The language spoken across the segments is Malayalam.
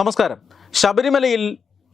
നമസ്കാരം. ശബരിമലയിൽ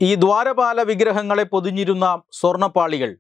ഈ ദ്വാരപാല വിഗ്രഹങ്ങളെ പൊതിഞ്ഞിരുന്ന സ്വർണപ്പാളികൾ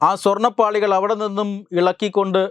ആ സ്വർണപ്പാളികൾ അവിടെ നിന്നും ഇളക്കിക്കൊണ്ട്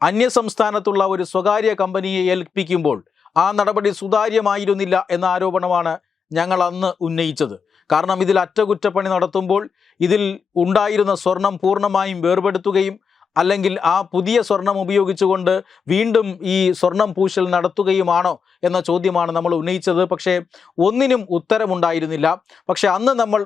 അന്യസംസ്ഥാനത്തുള്ള ഒരു സ്വകാര്യ കമ്പനിയെ ഏൽപ്പിക്കുമ്പോൾ ആ നടപടി സുതാര്യമായിരുന്നില്ല എന്ന ആരോപണമാണ് ഞങ്ങൾ അന്ന് ഉന്നയിച്ചത്. കാരണം ഇതിൽ അറ്റകുറ്റപ്പണി നടത്തുമ്പോൾ ഇതിൽ ഉണ്ടായിരുന്ന സ്വർണം പൂർണമായും വേർപെടുത്തുകയും അല്ലെങ്കിൽ ആ പുതിയ സ്വർണം ഉപയോഗിച്ചുകൊണ്ട് വീണ്ടും ഈ സ്വർണം പൂശൽ നടത്തുകയുമാണോ എന്ന ചോദ്യമാണ് നമ്മൾ ഉന്നയിച്ചത്. പക്ഷേ ഒന്നിനും ഉത്തരമുണ്ടായിരുന്നില്ല. പക്ഷേ അന്ന് നമ്മൾ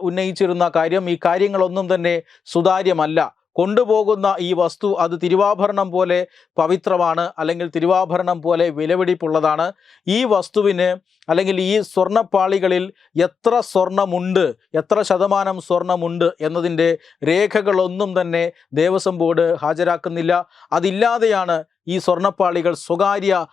ഉന്നയിച്ചിരുന്ന കാര്യം ഈ കാര്യങ്ങളൊന്നും തന്നെ സുതാര്യമല്ല. കൊണ്ടുപോകുന്ന ഈ വസ്തു അത് തിരുവാഭരണം പോലെ പവിത്രമാണ് അല്ലെങ്കിൽ തിരുവാഭരണം പോലെ വിലപിടിപ്പുള്ളതാണ്. ഈ വസ്തുവിന് അല്ലെങ്കിൽ ഈ സ്വർണപ്പാളികളിൽ എത്ര സ്വർണമുണ്ട് എത്ര ശതമാനം സ്വർണമുണ്ട് എന്നതിന്റെ രേഖകളൊന്നും തന്നെ ദേവസ്വം ബോർഡ് ഹാജരാക്കുന്നില്ല. അതില്ലാതെയാണ് ഈ സ്വർണപ്പാളികൾ സ്വകാര്യ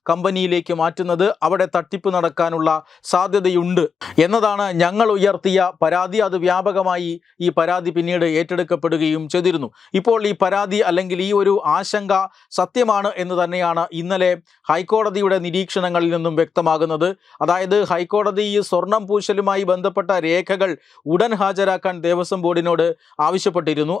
കമ്പനിയിലേക്ക് മാറ്റുന്നത് അവിടെ തട്ടിപ്പ് നടക്കാനുള്ള സാധ്യതയുണ്ട് എന്നതാണ് ഞങ്ങൾ ഉയർത്തിയ പരാതി. അത് വ്യാപകമായി ഈ പരാതി പിന്നീട് ഏറ്റെടുക്കപ്പെടുകയും ചെയ്തിരുന്നു. ഇപ്പോൾ ഈ പരാതി അല്ലെങ്കിൽ ഈ ഒരു ആശങ്ക സത്യമാണ് എന്ന് തന്നെയാണ് ഇന്നലെ ഹൈക്കോടതിയുടെ നിരീക്ഷണങ്ങളിൽ നിന്നും വ്യക്തമാകുന്നത്. അതായത് ഹൈക്കോടതി ഈ സ്വർണം പൂശലുമായി ബന്ധപ്പെട്ട രേഖകൾ ഉടൻ ഹാജരാക്കാൻ ദേവസ്വം ബോർഡിനോട് ആവശ്യപ്പെട്ടിരുന്നു.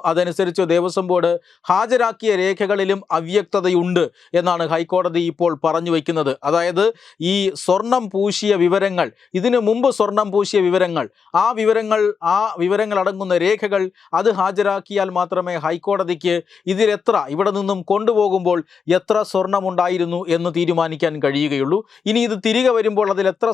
അതനുസരിച്ച് ദേവസ്വം ബോർഡ് ഹാജരാക്കിയ രേഖകളിലും അവ്യക്തതയുണ്ട്. എന്നാണ് ഹൈക്കോടതി ഇപ്പോൾ പറഞ്ഞു വയ്ക്കുന്നത് അതായത് ഈ സ്വർണം പൂശിയ വിവരങ്ങൾ ഇതിനു മുമ്പ് സ്വർണം പൂശിയ വിവരങ്ങൾ ആ വിവരങ്ങൾ ആ വിവരങ്ങൾ അടങ്ങുന്ന രേഖകൾ അത് ഹാജരാക്കിയാൽ മാത്രമേ ഹൈക്കോടതിക്ക് ഇതിലെത്ര ഇവിടെ നിന്നും കൊണ്ടുപോകുമ്പോൾ എത്ര സ്വർണമുണ്ടായിരുന്നു എന്ന് തീരുമാനിക്കാൻ കഴിയുകയുള്ളൂ. ഇനി ഇത് തിരികെ വരുമ്പോൾ അതിൽ എത്ര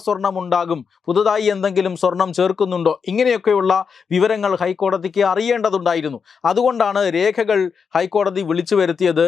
സ്വർണമുണ്ടാകും പുതുതായി എന്തെങ്കിലും സ്വർണം ചേർക്കുന്നുണ്ടോ ഇങ്ങനെയൊക്കെയുള്ള വിവരങ്ങൾ ഹൈക്കോടതിക്ക് അറിയേണ്ടതുണ്ടായിരുന്നു. അതുകൊണ്ടാണ് രേഖകൾ ഹൈക്കോടതി വിളിച്ചു വരുത്തിയത്.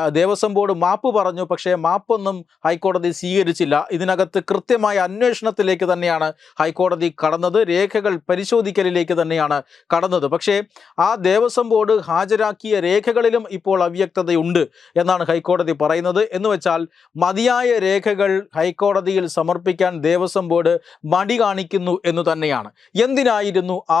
ദേവസ്വം ബോർഡ് മാപ്പ് പറഞ്ഞു പക്ഷേ മാപ്പൊന്നും ഹൈക്കോടതി സ്വീകരിച്ചില്ല. ഇതിനകത്ത് കൃത്യമായ അന്വേഷണത്തിലേക്ക് തന്നെയാണ് ഹൈക്കോടതി കടന്നത്. രേഖകൾ പരിശോധിക്കലിലേക്ക് തന്നെയാണ് കടന്നത്. പക്ഷേ ആ ദേവസ്വം ബോർഡ് ഹാജരാക്കിയ രേഖകളിലും ഇപ്പോൾ അവ്യക്തതയുണ്ട് എന്നാണ് ഹൈക്കോടതി പറയുന്നത്. എന്ന് വെച്ചാൽ മതിയായ രേഖകൾ ഹൈക്കോടതിയിൽ സമർപ്പിക്കാൻ ദേവസ്വം ബോർഡ് മടി കാണിക്കുന്നു എന്ന് തന്നെയാണ്. എന്തിനായിരുന്നു ആ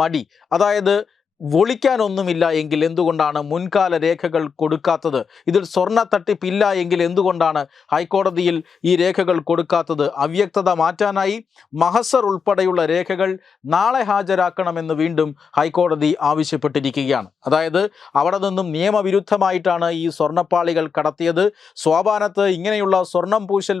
മടി? അതായത് ഒളിക്കാനൊന്നുമില്ല എങ്കിൽ എന്തുകൊണ്ടാണ് മുൻകാല രേഖകൾ കൊടുക്കാത്തത്? ഇതിൽ സ്വർണ തട്ടിപ്പില്ല എങ്കിൽ എന്തുകൊണ്ടാണ് ഹൈക്കോടതിയിൽ ഈ രേഖകൾ കൊടുക്കാത്തത്? അവ്യക്തത മാറ്റാനായി മഹസർ ഉൾപ്പെടെയുള്ള രേഖകൾ നാളെ ഹാജരാക്കണമെന്ന് വീണ്ടും ഹൈക്കോടതി ആവശ്യപ്പെട്ടിരിക്കുകയാണ്. അതായത് അവിടെ നിന്നും നിയമവിരുദ്ധമായിട്ടാണ് ഈ സ്വർണപ്പാളികൾ കടത്തിയത്. സ്വാപാനത്ത് ഇങ്ങനെയുള്ള സ്വർണം പൂശൽ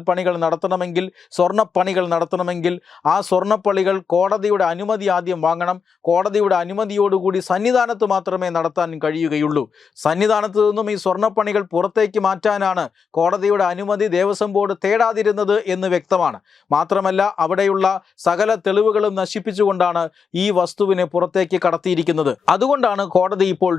പണികൾ നടത്തണമെങ്കിൽ സ്വർണപ്പണികൾ നടത്തണമെങ്കിൽ ആ സ്വർണപ്പണികൾ കോടതിയുടെ അനുമതി ആദ്യം വാങ്ങണം. കോടതിയുടെ അനുമതിയോടുകൂടി സന്നിധാനത്ത് മാത്രമേ നടത്താൻ കഴിയുകയുള്ളൂ. സന്നിധാനത്ത് നിന്നും ഈ സ്വർണപ്പണികൾ പുറത്തേക്ക് മാറ്റാനാണ് കോടതിയുടെ അനുമതി ദേവസ്വം ബോർഡ് തേടാതിരുന്നത് എന്ന് വ്യക്തമാണ്. മാത്രമല്ല അവിടെയുള്ള സകല തെളിവുകളും നശിപ്പിച്ചുകൊണ്ടാണ് ഈ വസ്തുവിനെ പുറത്തേക്ക് കടത്തിയിരിക്കുന്നത്. അതുകൊണ്ടാണ് കോടതി ഇപ്പോൾ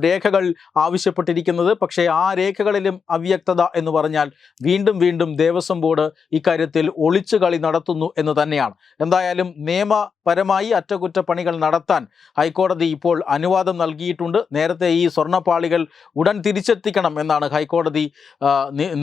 രേഖകൾ ആവശ്യപ്പെട്ടിരിക്കുന്നത്. പക്ഷേ ആ രേഖകളിലും അവ്യക്തത എന്ന് പറഞ്ഞാൽ വീണ്ടും വീണ്ടും ദേവസ്വം ബോർഡ് ഇക്കാര്യത്തിൽ ഒളിച്ചു കളി നടത്തുന്നു എന്ന് തന്നെയാണ്. എന്തായാലും നിയമപരമായി അറ്റകുറ്റപ്പണികൾ നടത്താൻ ഹൈക്കോടതി ഇപ്പോൾ അനുവാദം നൽകിയിട്ടുണ്ട്. നേരത്തെ ഈ സ്വർണപ്പാളികൾ ഉടൻ തിരിച്ചെത്തിക്കണം എന്നാണ് ഹൈക്കോടതി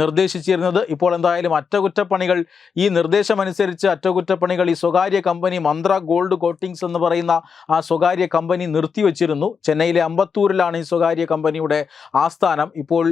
നിർദ്ദേശിച്ചിരുന്നത്. ഇപ്പോൾ എന്തായാലും അറ്റകുറ്റപ്പണികൾ ഈ നിർദ്ദേശമനുസരിച്ച് അറ്റകുറ്റപ്പണികൾ ഈ സ്വകാര്യ കമ്പനി മന്ത്ര ഗോൾഡ് കോട്ടിങ്സ് എന്ന് പറയുന്ന ആ സ്വകാര്യ കമ്പനി നിർത്തിവെച്ചിരുന്നു. ചെന്നൈയിലെ അമ്പത്തൂരിലാണ് ഈ സ്വകാര്യ കമ്പനിയുടെ ആസ്ഥാനം. ഇപ്പോൾ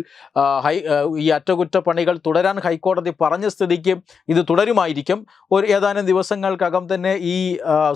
ഈ അറ്റകുറ്റപ്പണികൾ തുടരാൻ ഹൈക്കോടതി പറഞ്ഞ സ്ഥിതിക്ക് ഇത് തുടരുമായിരിക്കും. ഒരു ഏതാനും ദിവസങ്ങൾക്കകം തന്നെ ഈ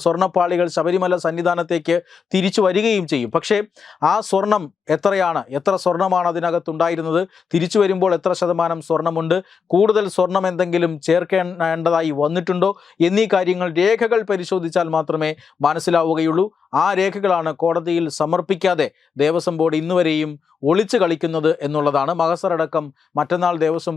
സ്വർണപ്പാളികൾ ശബരിമല സന്നിധാനത്തേക്ക് തിരിച്ചു വരികയും ചെയ്യും. പക്ഷേ ആ സ്വർണം എത്രയാണ്? എത്ര സ്വർണമാണ് അതിനകത്തുണ്ടായിരുന്നത്? തിരിച്ചു വരുമ്പോൾ എത്ര ശതമാനം സ്വർണമുണ്ട് കൂടുതൽ സ്വർണം എന്തെങ്കിലും ചേർക്കേണ്ടതായി വന്നിട്ടുണ്ടോ? എന്നീ കാര്യങ്ങൾ രേഖകൾ പരിശോധിച്ചാൽ മാത്രമേ മനസ്സിലാവുകയുള്ളൂ. ആ രേഖകളാണ് കോടതിയിൽ സമർപ്പിക്കാതെ ദേവസ്വം ബോർഡ് ഇന്നുവരെയും ഒളിച്ചു കളിക്കുന്നത് എന്നുള്ളതാണ്. മഹസറടക്കം മറ്റന്നാൾ ദേവസ്വം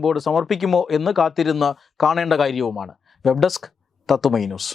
ബോർഡ് സമർപ്പിക്കുമോ എന്ന് കാത്തിരുന്ന് കാണേണ്ട കാര്യവുമാണ്. Web desk Tatwamayi news.